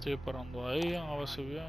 Estoy esperando ahí, a ver si viene.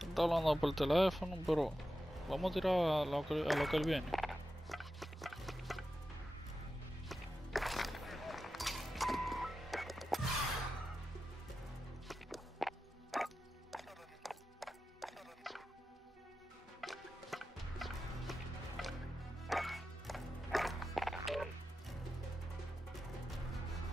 Está hablando por teléfono, pero vamos a tirar a lo que, a lo que él viene.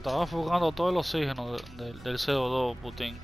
Estaba fugando todo el oxígeno de- de- del CO2, Putin.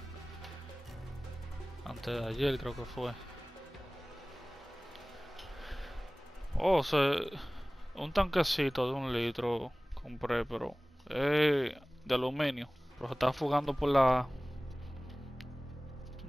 Antes de ayer creo que fue. Oh, se... Un tanquecito de un litro compré, pero... Es de aluminio. Pero se está fugando por la...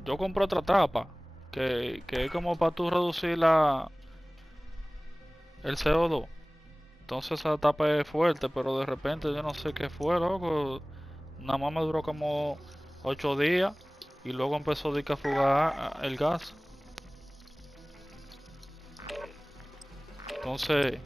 Yo compré otra tapa. Que, que es como para tú reducir la... El CO2. Entonces esa tapa es fuerte, pero de repente yo no sé qué fue, loco. Nada más me duró como 8 días y luego empezó a fugar el gas. Entonces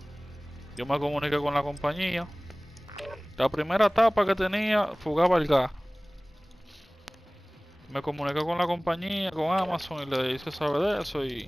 yo me comuniqué con la compañía. La primera tapa que tenía fugaba el gas. Me comuniqué con la compañía, con Amazon y le hice saber de eso y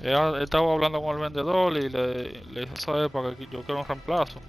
ella estaba hablando con el vendedor y le, le hice saber para que yo quiero un reemplazo.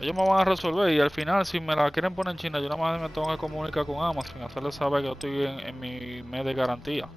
Ellos me van a resolver y al final si me la quieren poner en China yo nada más me tengo que comunicar con Amazon y hacerle saber que yo estoy en, mi mes de garantía.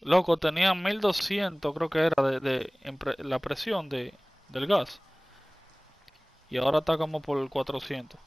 Loco, tenía 1200 creo que era de, la presión de, del gas. Y ahora está como por 400.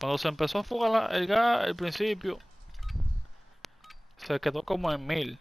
Cuando se empezó a fugar el gas al principio, se quedó como en 1000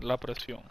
la presión.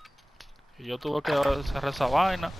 Y yo tuve que cerrar esa vaina,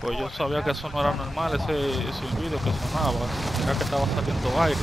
pues yo sabía que eso no era normal, ese silbido que sonaba, era que estaba saliendo aire.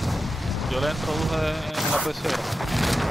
Yo le introduje en la pecera,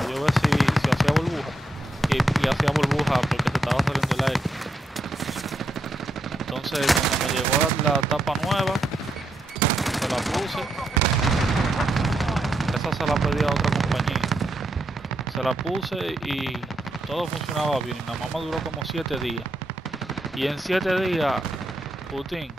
yo ver si, hacía burbuja. Y, hacía burbuja porque se estaba saliendo el aire. Entonces cuando me llegó la, la tapa nueva, se la puse se la pedí a otra compañía. Se la puse y todo funcionaba bien. La mamá duró como 7 días. Y en 7 días, Putin,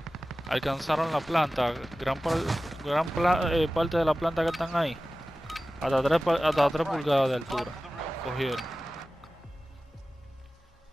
alcanzaron la planta, gran, gran eh, parte de la planta que están ahí, hasta 3, hasta 3 pulgadas de altura. Cogieron.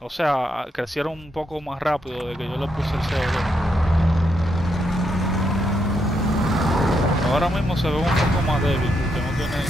O sea, crecieron un poco más rápido de que yo le puse el CO2. Ahora mismo se ve un poco más débil tiene,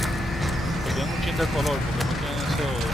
que tiene un chin de color porque no tiene CO2.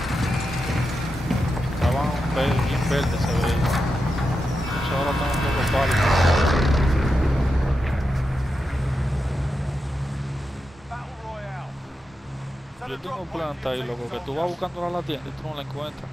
Estaban bien verde se ve. Entonces ahora está un poco. Yo tengo planta ahí, loco, que tú vas buscándola a la tienda y tú no la encuentras.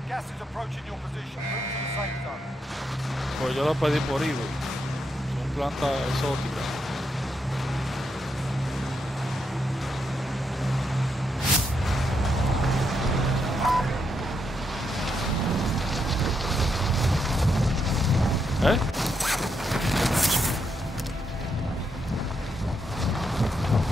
Pues yo la pedí por eBay. Son plantas exóticas.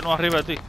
Uno arriba de ti.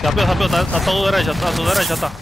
Se apió, se apió, está, está tu derecha, está a tu derecha, está.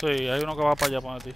Sí, hay uno que va para allá para ti.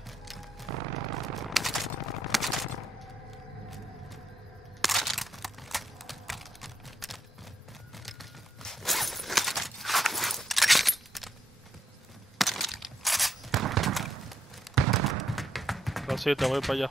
sí, te voy para allá.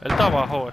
Él está abajo, eh.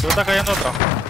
Tú estás cayendo atrás.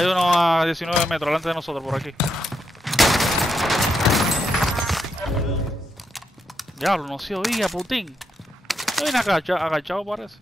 Hay uno a 19 metros delante de nosotros por aquí. Diablo, no se oía, Putin. Estoy agacha, agachado parece.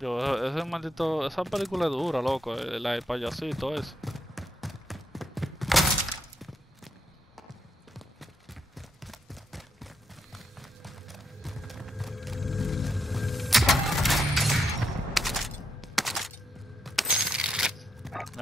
Yo, ese maldito, esa película es dura, loco, eh, la del payasito ese.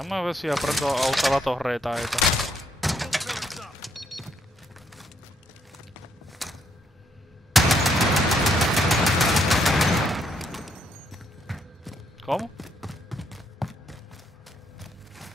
Déjame ver si aprendo a usar la torreta esta. ¿Cómo?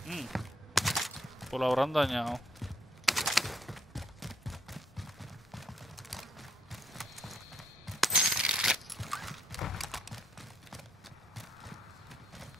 Mm. Pues lo habrán dañado.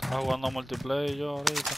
Estaba jugando multiplayer yo ahorita.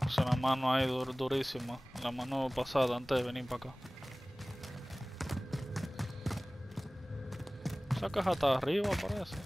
Puse una mano ahí dur- durísima. La mano pasada antes de venir para acá. Esa caja está arriba parece.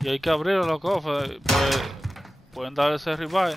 Y hay que abrir los cofres. Pues, pueden dar ese revive.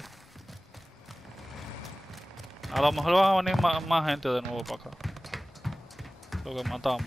A lo mejor van a venir más, más gente de nuevo para acá. Lo que matamos.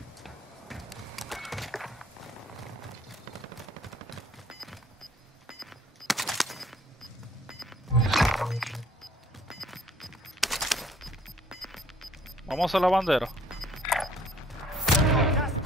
Vamos a la bandera.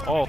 Oh.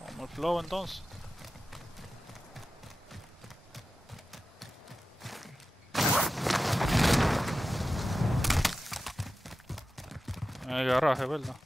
Vamos al flow entonces. En el garaje, ¿verdad?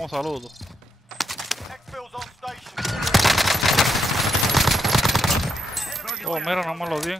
Mandamos saludos. Oh, mira, no me lo di.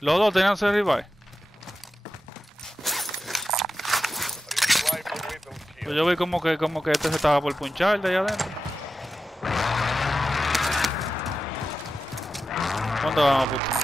Los dos tenían ser revive. Pues yo vi como que como que este se estaba por punchar de allá adentro. ¿Cuánto vamos, puto?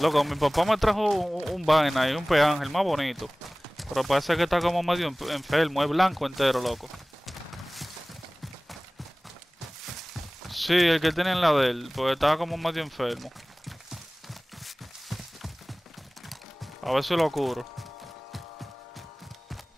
Loco, mi papá me trajo un, un vaina y un peángel más bonito. Pero parece que está como medio enf- enfermo, es blanco entero, loco. Sí, el que tiene en la de él, porque estaba como medio enfermo. A ver si lo curo.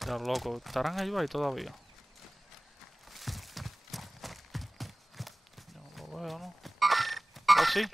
Ya, loco, estarán ellos ahí todavía. No lo veo, ¿no? Sí.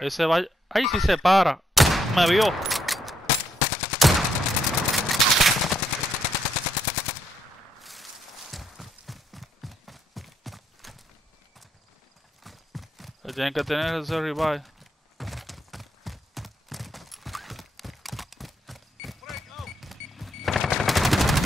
Ese va... ¡Ay, si se para! Me vio. Tienen que tener ese revive.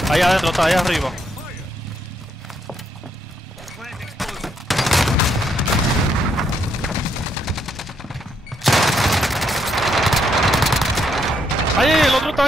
Ahí adentro está, ahí arriba. ¡Ahí, el otro está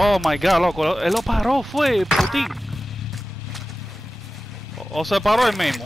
Oh my god, loco, él lo paró, fue, putín. O, se paró él mismo.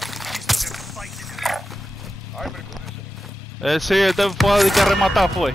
Eh, sí, este fue a rematar, fue.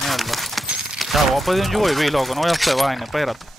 Mierda. Ya, voy a pedir un UAV, loco, no voy a hacer vaina, espérate.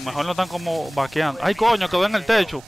Lo mejor no están como vaqueando. ¡Ay, coño! Quedó en el techo.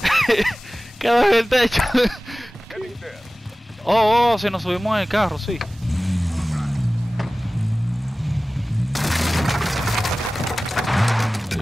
quedó en el techo. oh, oh, si nos subimos en el carro, sí.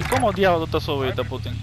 ¿Cómo diablos te subiste, Putin?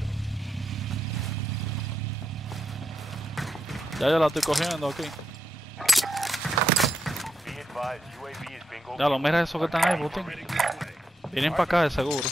Ya yo la estoy cogiendo aquí. Ya lo mira eso que están ahí, Putin. Vienen para acá de seguro.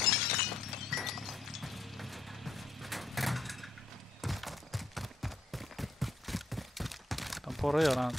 Por ahí adelante.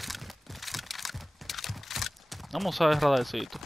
Vamos a ver radarcito.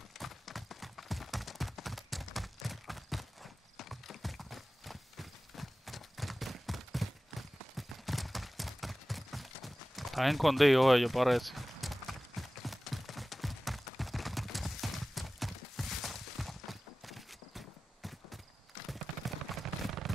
Están escondidos ellos, parece.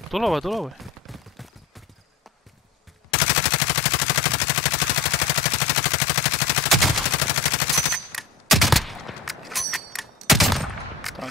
Tú lo ves, tú lo ves.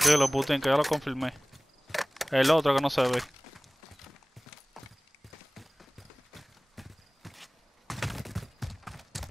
Tranquilo, Putin, que ya lo confirmé. El otro que no se ve.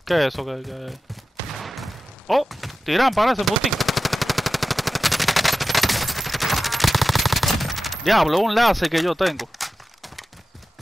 ¿Qué es eso? ¿Qué, qué? ¡Oh! Tiran, parece, Putin. Diablo, un láser que yo tengo.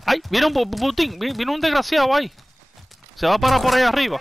¡Ay! Viene un pu- Putin, vi- viene un desgraciado ahí. Se va a parar por ahí arriba.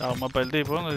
Way. Ya, me perdí, ¿por dónde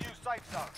new safe zone.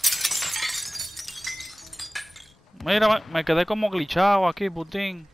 Mira, me, quedé como glitchado aquí, Putin.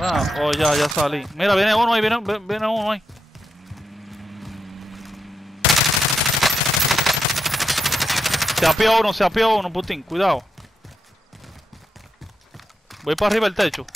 Ah, oh, ya, ya salí. Mira, viene uno ahí, viene, vi- viene uno ahí. Se apió uno, se apió uno, Putin, cuidado. Voy para arriba del techo.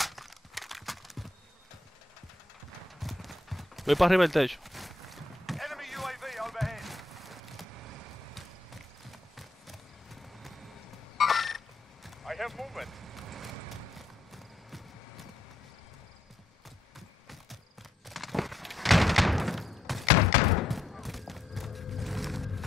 Voy para arriba del techo. Enemy UAV overhead. I have movement.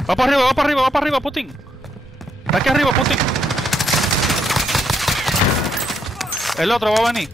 Va para arriba, va para Putin. Está aquí arriba, Putin. El otro va a venir.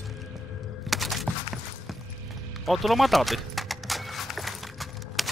Oh, tú lo mataste.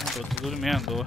Estoy durmiendo, eh.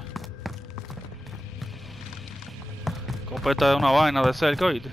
Copeta de una vaina de cerca, oíste.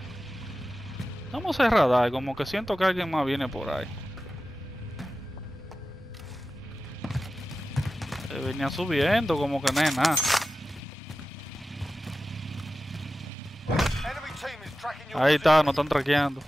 Vamos a radar, como que siento que alguien más viene por ahí. Eh, venía subiendo, como que no es nada. Ahí está, nos están traqueando.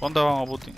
¿Dónde vamos, Putin?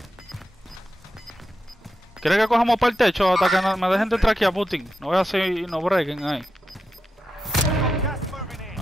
¿Quieres que cojamos para el techo hasta que me dejen de traquear, Putin? No voy a hacer no brequen ahí.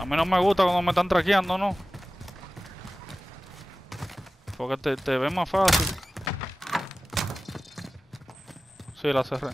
A mí no me gusta cuando me están traqueando, ¿no? Porque te, te ve más fácil. Sí, la cerré.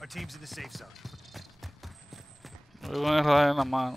Our team's in the safe zone. Voy con el radar en la mano.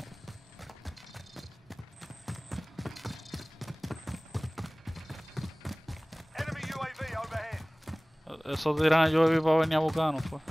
Enemy UAV overhead. Eso dirán yo para venir a buscarnos, pues.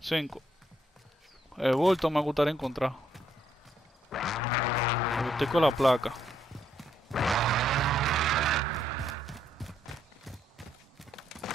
Cinco. El bulto me gustaría encontrar. Estoy con la placa.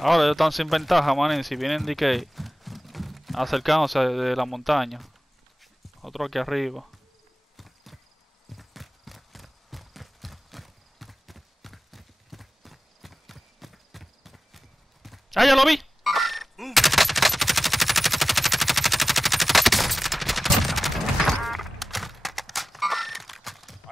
Ahora ellos están sin ventaja, man. Si vienen de que acercándose de la montaña. Otro aquí arriba. ¡Ah, ya lo vi!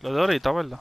Lo de ahorita, ¿verdad?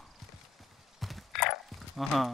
Ajá.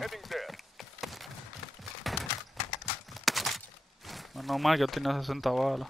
Menos mal que tiene 60 balas.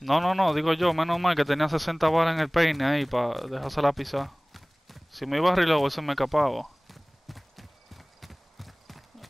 No, no, no, digo yo, menos mal que tenía 60 balas en el peine ahí para dejársela pisar. Si me iba a reload, se me escapaba.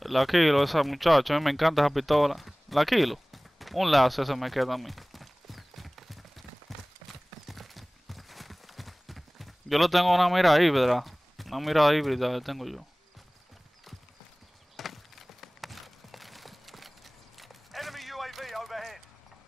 La kilo, esa muchacha, a mí me encanta esa pistola. La kilo. Un láser se me queda a mí. Yo lo tengo una mira híbrida. Una mira híbrida la tengo yo. Enemy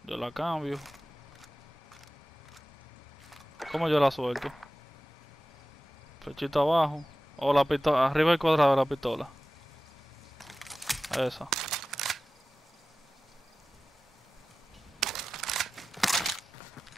Yo la cambio. ¿Cómo yo la suelto? Flechita abajo. O la pistola. Arriba el cuadrado de la pistola. Esa.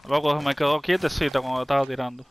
Loco, me quedó quietecita cuando estaba tirando.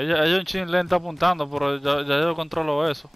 Ella, ella un chin lenta apuntando, pero ya, ya yo controlo eso.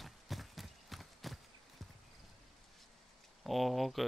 Oh, ok.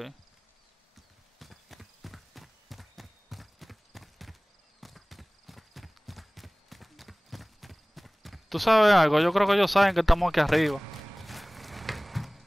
Tú sabes algo, yo creo que ellos saben que estamos aquí arriba.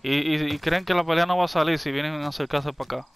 Y, y, creen que la pelea no va a salir si vienen a acercarse para acá.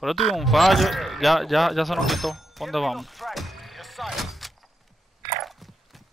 Pero tuve un fallo, ya, ya, ya se nos quitó. ¿Dónde vamos? Track. You're safe.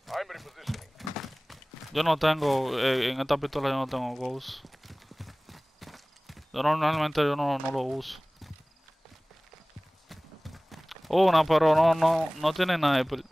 I'm repositioning. Yo no tengo, eh, en esta pistola yo no tengo ghost. Yo normalmente yo no, no lo uso. Una, pero no, no, no tiene sniper.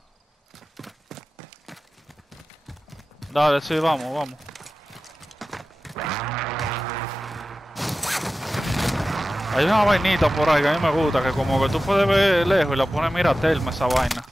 Dale, sí, vamos, vamos. Hay una vainita por ahí que a mí me gusta, que como que tú puedes ver lejos y la pones mira telma esa vaina.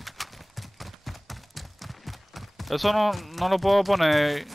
Eso no, no lo puedo poner.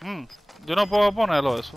Mm, yo no puedo ponerlo eso.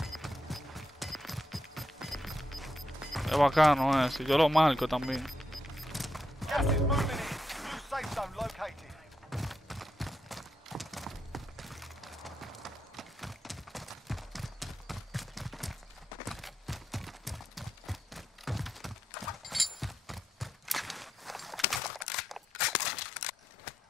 Es bacano ese, yo lo marco también.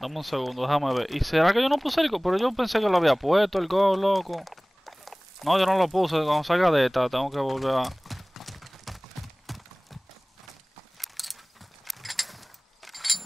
Dame un segundo, déjame ver. ¿Y será que yo no puse el go? Pero yo pensé que lo había puesto el go, loco. No, yo no lo puse. Cuando salga de esta, tengo que volver a.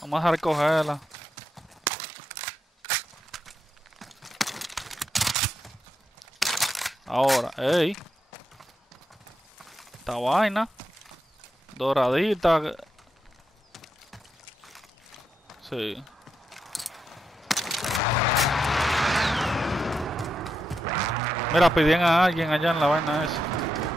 Vamos a dejar cogerla. Ahora, ey. Esta vaina. Doradita. Sí. Mira, pidían a alguien allá en la vaina esa.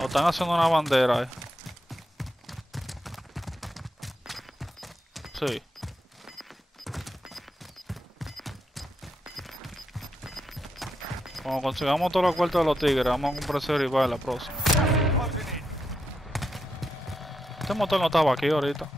O están haciendo una bandera, eh. Sí. Cuando consigamos todos los cuartos de los tigres, vamos a comprar ese rival la próxima. Este motor no estaba aquí ahorita.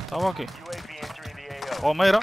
Estaba aquí. Oh, mira.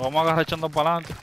Vamos a agarrar echando para adelante.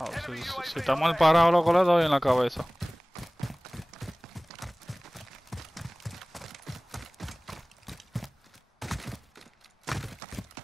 Ah, si, si- si está mal parado, loco, le doy en la cabeza.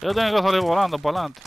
Yo tengo que salir volando para adelante.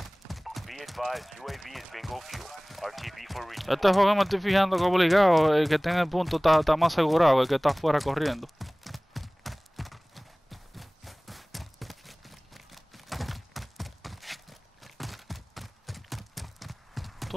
Este juego me estoy fijando que obligado, el que en el punto está, está más asegurado, el que está afuera corriendo.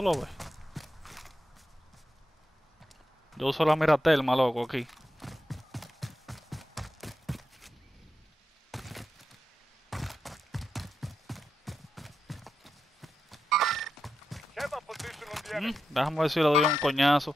Lo ves? Yo uso la mira telma, loco, aquí. Mm. Déjame ver si le doy un coñazo.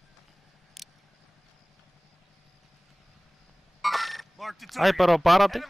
Ay, pero párate.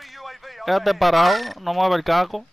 Quédate parado, no mueve el caco.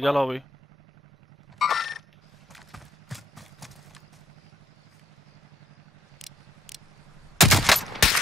Ya lo vi.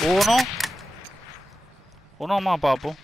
Uno. Uno más, papo.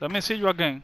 Let me see you again.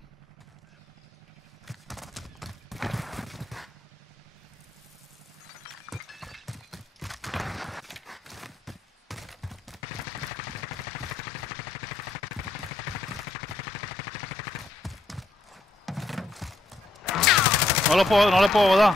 No lo puedo, no le puedo dar.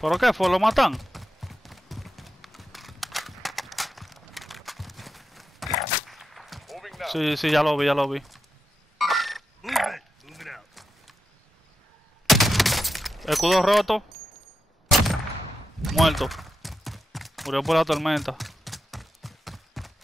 ¿Pero qué fue? ¿Lo matan? Sí, sí, ya lo vi, ya lo vi. Escudo roto. Muerto. Murió por la tormenta.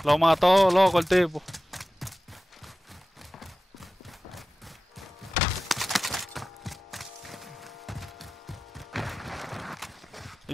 Lo mató, loco, el tipo.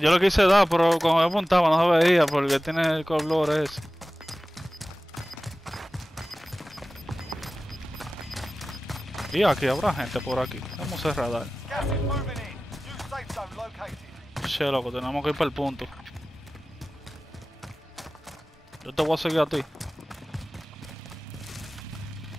Yo lo quise dar, pero cuando me apuntaba no se veía porque tiene el color ese. Y aquí habrá gente por aquí. Vamos a radar. Che, loco, tenemos que ir para el punto. Yo te voy a seguir a ti.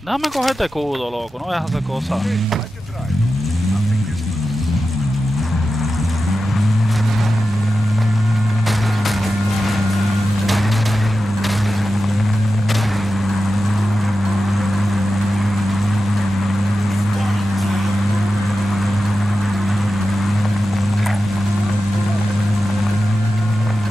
Déjame coger este escudo, loco. No vayas a hacer cosas.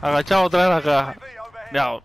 Agachado otra vez la caja. Diablo.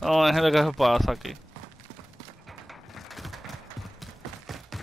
no, déjame que se pasa aquí.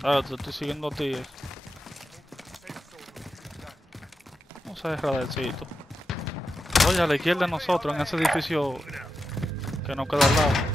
Te estoy siguiendo a ti. Vamos a radarcito. Oye, a la izquierda de nosotros, en ese edificio que nos queda al lado.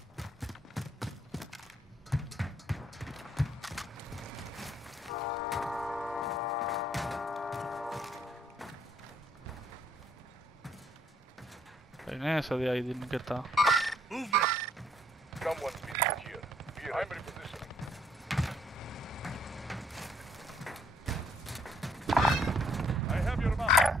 I have your mark.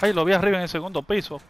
Ay, lo vi arriba en el segundo piso.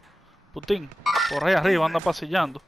Putín, por ahí arriba anda pasillando.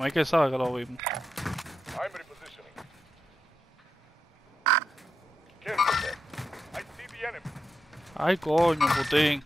Mí que sabe que lo vimos. I'm repositioning. I see the enemy. Ay, coño, Putín.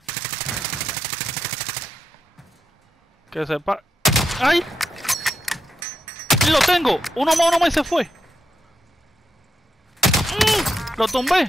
Que sepa. ¡Ay! ¡Lo tengo! Uno más, uno más y se fue. ¡Mm! ¡Lo tumbé!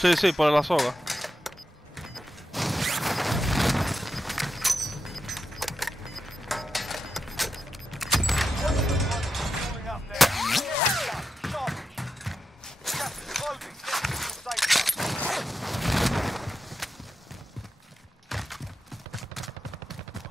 Sí, sí, por la soga.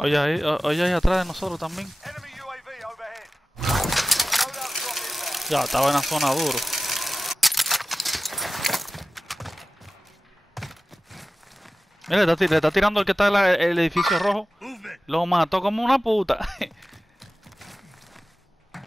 Oye, ahí, oye, ahí atrás de nosotros también. Ya, estaba en la zona duro. Mira, le está, tirando el que está en el edificio rojo. Lo mató como una puta.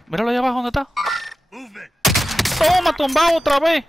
Míralo allá abajo donde está. Toma, tumbado otra vez.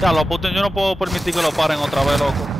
Ya, los putos, yo no puedo permitir que lo paren otra vez, loco.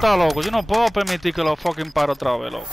Estás loco, yo no puedo permitir que lo fucking pare otra vez, loco.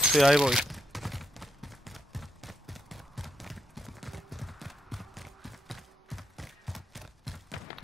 Sí, ahí voy.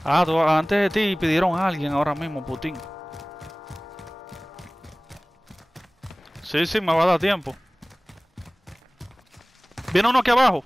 Ah, tú- antes de ti pidieron a alguien ahora mismo, Putin. Sí, sí, me va a dar tiempo. Viene uno aquí abajo.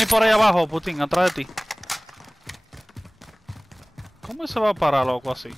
Venir por ahí abajo, Putin, atrás de ti. ¿Cómo se va a parar, loco, así?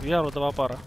¿Qué diablo te va a parar?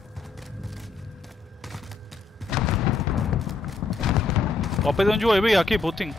Voy a pedir un UAV aquí, Putin.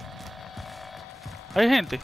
Hay gente.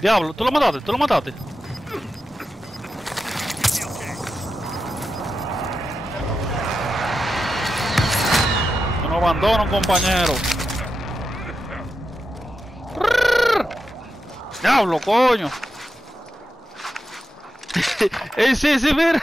Diablo, tú lo mataste, tú lo mataste. Abandona un compañero. Diablo, coño. Ey, sí, sí, mire.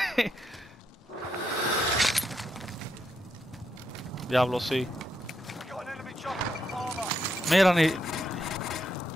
Diablo, sí. Mira, ni...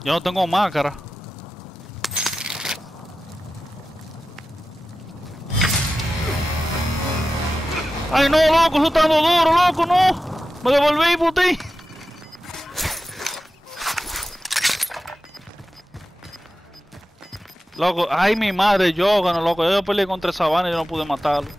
Yo no tengo máscara. Ay, no, loco, eso está duro, loco, no. Me devolví, putín. Loco, ay, mi madre, yo gano, loco. Yo peleé contra Sabana y yo no pude matarlo.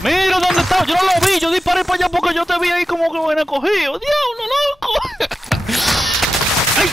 Mira dónde está, yo lo vi, yo disparé para allá porque yo te vi ahí como que bueno cogido. ¡Diablo, loco! ¡Ay!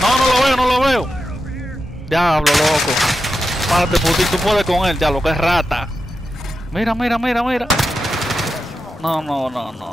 No, no lo veo, no lo veo. Diablo, loco. Párate, putín, tú puedes con él, diablo, que es rata. Mira, mira, mira, mira. No, no, no, no.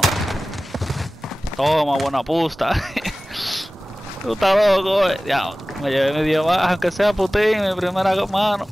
Toma, buena pusta. Tú estás loco, eh. Diablo, me llevé medio baja, aunque sea putín, mi primera mano.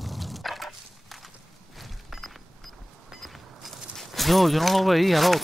Yo, yo no lo veía, loco.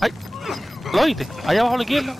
¡Ay! ¿Lo oíste? Allá abajo a la izquierda.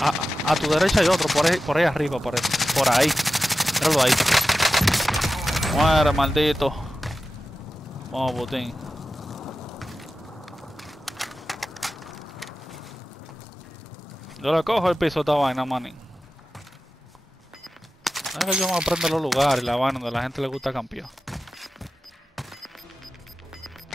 A, a tu derecha hay otro, por ahí, por ahí arriba, por ahí. Por ahí. Míralo ahí. Muere, maldito. Vamos, putín. Yo le cojo el piso a esta vaina, manín. Es que yo me aprendo los lugares, la vaina donde la gente le gusta campear.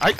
¡Ay!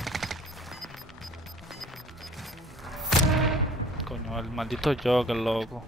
Maldito Joker, loco.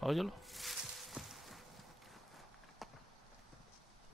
Óyelo.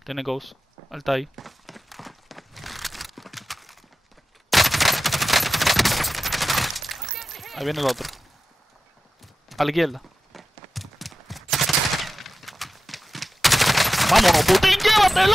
Tiene Ghost. Está ahí. Ahí viene el otro. A la izquierda. ¡Vámonos, Putin! ¡Llévatelo!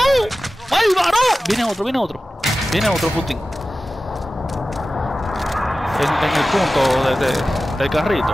¡Ay, varón! Viene otro, viene otro. Viene otro Putin. En, el punto de, de- del carrito.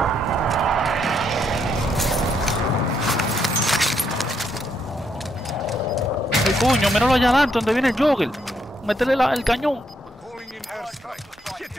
¡Ay, coño! Míralo allá adelante, donde viene el Joker. Métele el cañón.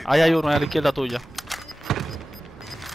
Ahí hay uno, a la izquierda tuya.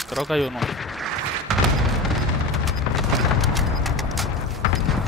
Creo que hay uno.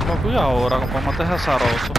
No, cuidado ahora, como mate es azaroso.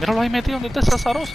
Míralo ahí metido, donde está azaroso.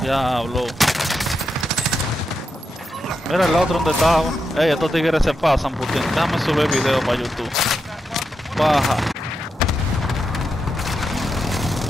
Diablo. Mira el otro donde estaba. Ey, estos tigres se pasan, porque déjame subir video para YouTube. Baja.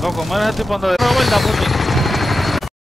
Loco, mira ese tipo. Roberta, puto.